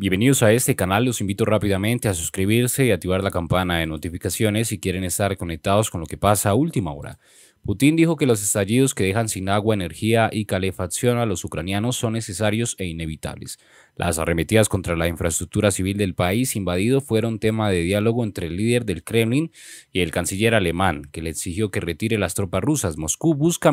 Bienvenidos a este canal, los invito rápidamente a suscribirse y activar la campana de notificaciones si quieren estar conectados con lo que pasa a última hora. Putin dijo que los estallidos que dejan sin agua, energía y calefacción a los ucranianos son necesarios e inevitables. Las arremetidas contra la infraestructura civil del país invadido fueron tema de diálogo entre el líder del Kremlin y el canciller alemán, que le exigió que retire las tropas rusas. Moscú busca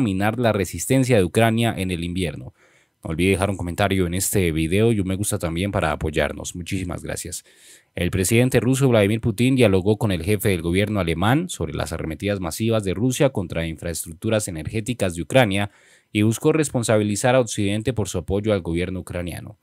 minar la resistencia de Ucrania en el invierno. Olvide dejar un comentario en este video y un me gusta también para apoyarnos. Muchísimas gracias. El presidente ruso Vladimir Putin dialogó con el jefe del gobierno alemán sobre las arremetidas masivas de Rusia contra infraestructuras energéticas de Ucrania y buscó responsabilizar a Occidente por su apoyo al gobierno ucraniano.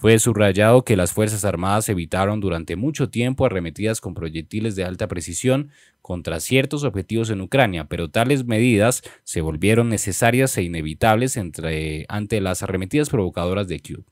Fue subrayado que las Fuerzas Armadas evitaron durante mucho tiempo arremetidas con proyectiles de alta precisión contra ciertos objetivos en Ucrania, pero tales medidas se volvieron necesarias e inevitables ante las arremetidas provocadoras de Kiev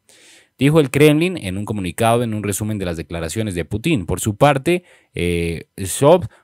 dijo el Kremlin en un comunicado en un resumen de las declaraciones de Putin. Por su parte, eh,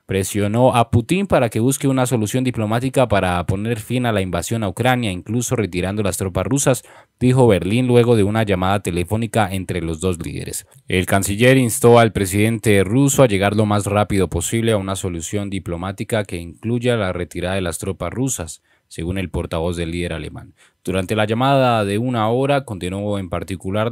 presionó a Putin para que busque una solución diplomática para poner fin a la invasión a Ucrania, incluso retirando las tropas rusas, dijo Berlín luego de una llamada telefónica entre los dos líderes. El canciller instó al presidente ruso a llegar lo más rápido posible a una solución diplomática que incluya la retirada de las tropas rusas según el portavoz del líder alemán. Durante la llamada de una hora continuó en particular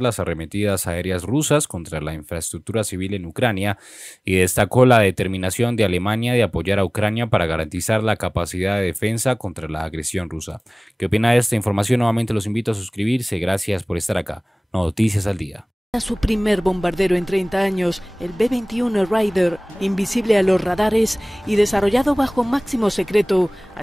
las arremetidas aéreas rusas contra la infraestructura civil en Ucrania y destacó la determinación de Alemania de apoyar a Ucrania para garantizar la capacidad de defensa contra la agresión rusa. ¿Qué opina de esta información? Nuevamente los invito a suscribirse. Gracias por estar acá. Noticias al día su primer bombardero en 30 años, el B-21 Rider, invisible a los radares y desarrollado bajo máximo secreto, ha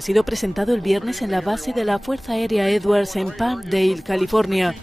sido presentado el viernes en la base de la Fuerza Aérea Edwards en Palmdale, California.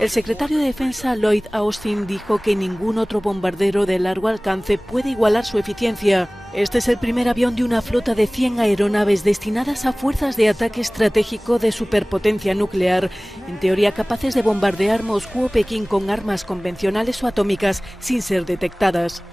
El secretario de Defensa Lloyd Austin dijo que ningún otro bombardero de largo alcance puede igualar su eficiencia. Este es el primer avión de una flota de 100 aeronaves destinadas a fuerzas de ataque estratégico de superpotencia nuclear, en teoría capaces de bombardear Moscú o Pekín con armas convencionales o atómicas sin ser detectadas.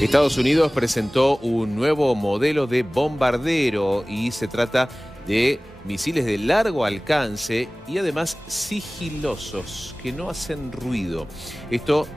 Estados Unidos presentó un nuevo modelo de bombardero y se trata de misiles de largo alcance y además sigilosos, que no hacen ruido. Esto,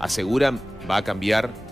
aseguran, va a cambiar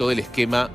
todo el esquema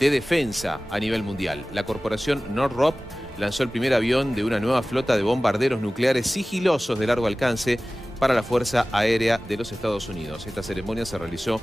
de defensa a nivel mundial. La corporación Northrop lanzó el primer avión de una nueva flota de bombarderos nucleares sigilosos de largo alcance para la Fuerza Aérea de los Estados Unidos. Esta ceremonia se realizó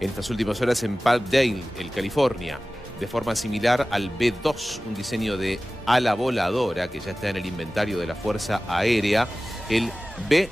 en estas últimas horas en Palmdale, en California, de forma similar al B-2, un diseño de ala voladora que ya está en el inventario de la Fuerza Aérea. El B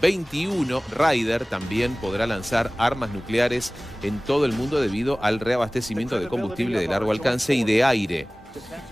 21, Ryder también podrá lanzar armas nucleares en todo el mundo debido al reabastecimiento de combustible de largo alcance y de aire.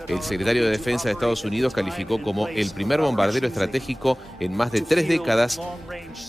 El secretario de Defensa de Estados Unidos calificó como el primer bombardero estratégico en más de tres décadas,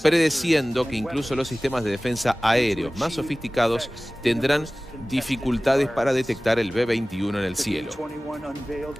predeciendo que incluso los sistemas de defensa aéreos más sofisticados tendrán dificultades para detectar el B-21 en el cielo.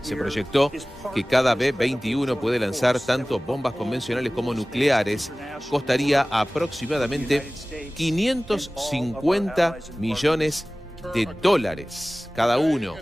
Se proyectó que cada B-21 puede lanzar tanto bombas convencionales como nucleares, costaría aproximadamente 550 millones de dólares cada uno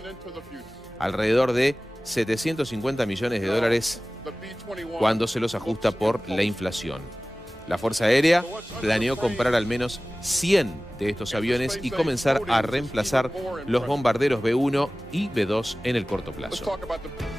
alrededor de 750 millones de dólares cuando se los ajusta por la inflación. La Fuerza Aérea planeó comprar al menos 100 de estos aviones y comenzar a reemplazar los bombarderos B-1 y B-2 en el corto plazo.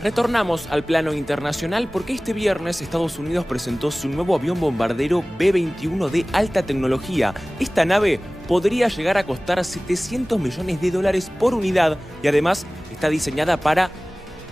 Retornamos al plano internacional porque este viernes Estados Unidos presentó su nuevo avión bombardero B-21 de alta tecnología. Esta nave podría llegar a costar 700 millones de dólares por unidad y además está diseñada para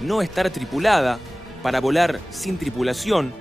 no estar tripulada, para volar sin tripulación.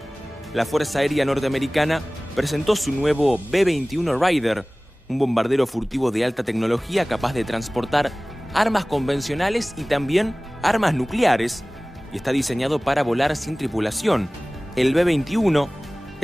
La Fuerza Aérea Norteamericana presentó su nuevo B-21 Rider, un bombardero furtivo de alta tecnología capaz de transportar armas convencionales y también armas nucleares, y está diseñado para volar sin tripulación. El B-21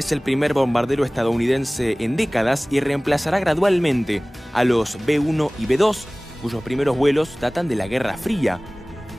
es el primer bombardero estadounidense en décadas y reemplazará gradualmente a los B-1 y B-2 cuyos primeros vuelos datan de la Guerra Fría.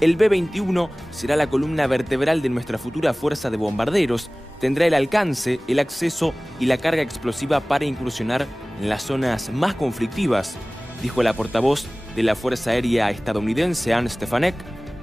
El B-21 será la columna vertebral de nuestra futura fuerza de bombarderos, tendrá el alcance, el acceso y la carga explosiva para incursionar en las zonas más conflictivas, dijo la portavoz de la Fuerza Aérea estadounidense Anne Stefanek.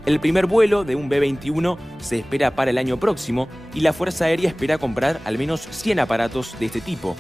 El primer vuelo de un B-21 se espera para el año próximo y la Fuerza Aérea espera comprar al menos 100 aparatos de este tipo.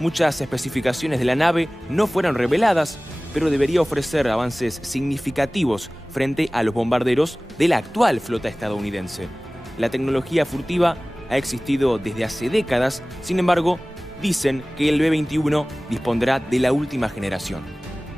Muchas especificaciones de la nave no fueron reveladas, pero debería ofrecer avances significativos frente a los bombarderos de la actual flota estadounidense. La tecnología furtiva ha existido desde hace décadas, sin embargo, dicen que el B-21 dispondrá de la última generación.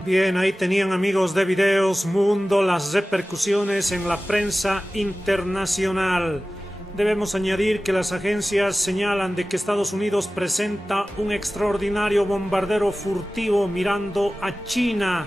Bien, ahí tenían amigos de Videos Mundo las repercusiones en la prensa internacional. Debemos añadir que las agencias señalan de que Estados Unidos presenta un extraordinario bombardero furtivo mirando a China,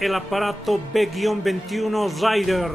el aparato B-21 Rider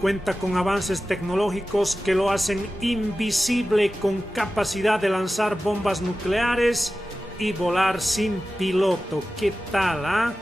cuenta con avances tecnológicos que lo hacen invisible con capacidad de lanzar bombas nucleares y volar sin piloto. ¿Qué tal? Ah?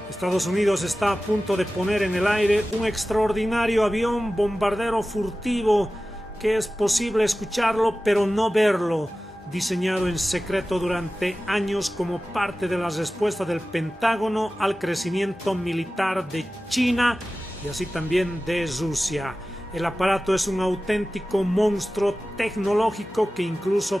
Estados Unidos está a punto de poner en el aire un extraordinario avión bombardero furtivo que es posible escucharlo pero no verlo, diseñado en secreto durante años como parte de la respuesta del Pentágono al crecimiento militar de China y así también de Rusia. El aparato es un auténtico monstruo tecnológico que incluso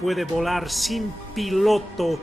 puede volar sin piloto.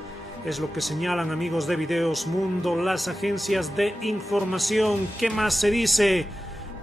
Es lo que señalan amigos de Videos Mundo las agencias de información. ¿Qué más se dice?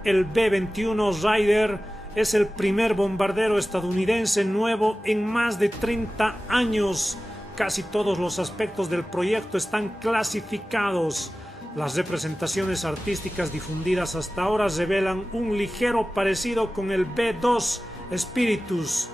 El B-21 Rider es el primer bombardero estadounidense nuevo en más de 30 años. Casi todos los aspectos del proyecto están clasificados. Las representaciones artísticas difundidas hasta ahora revelan un ligero parecido con el B2 Spiritus,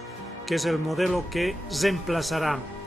que es el modelo que reemplazará.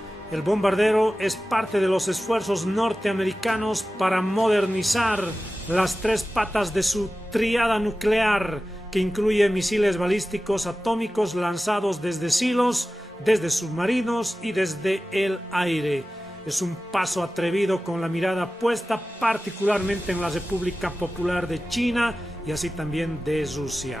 El bombardero es parte de los esfuerzos norteamericanos para modernizar las tres patas de su triada nuclear, que incluye misiles balísticos atómicos lanzados desde silos, desde submarinos y desde el aire es un paso atrevido con la mirada puesta particularmente en la República Popular de China y así también de Rusia.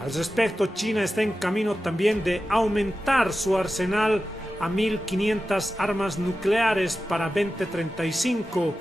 Al respecto, China está en camino también de aumentar su arsenal a 1.500 armas nucleares para 2035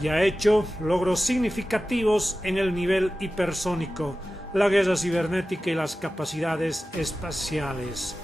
y ha hecho logros significativos en el nivel hipersónico, la guerra cibernética y las capacidades espaciales.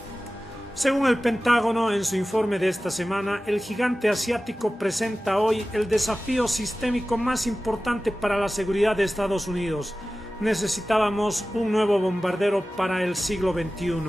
Según el Pentágono, en su informe de esta semana, el gigante asiático presenta hoy el desafío sistémico más importante para la seguridad de Estados Unidos. Necesitábamos un nuevo bombardero para el siglo XXI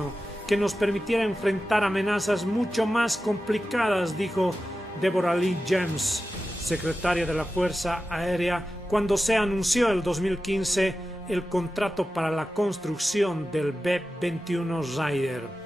que nos permitiera enfrentar amenazas mucho más complicadas, dijo Deborah Lee James, secretaria de la Fuerza Aérea, cuando se anunció el 2015 el contrato para la construcción del B-21 Rider.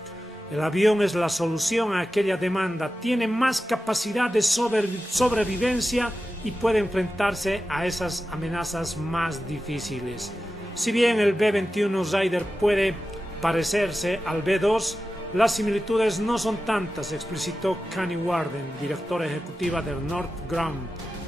El avión es la solución a aquella demanda, tiene más capacidad de sobrevivencia y puede enfrentarse a esas amenazas más difíciles. Si bien el B-21 Rider puede parecerse al B-2, las similitudes no son tantas, explicitó Connie Warden, directora ejecutiva del Northrop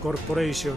Corporation,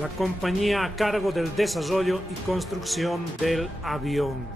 la compañía a cargo del desarrollo y construcción del avión.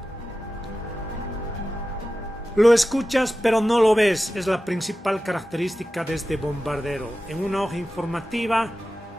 Lo escuchas pero no lo ves, es la principal característica de este bombardero. En una hoja informativa,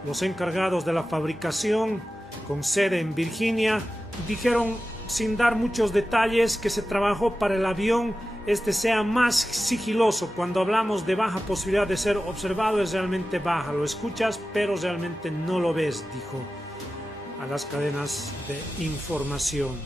los encargados de la fabricación, con sede en Virginia, dijeron sin dar muchos detalles que se trabajó para el avión este sea más sigiloso. Cuando hablamos de baja posibilidad de ser observado es realmente baja. Lo escuchas pero realmente no lo ves, dijo a las cadenas de información.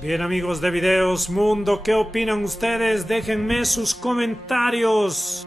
Bien amigos de Videos Mundo, ¿qué opinan ustedes? Déjenme sus comentarios.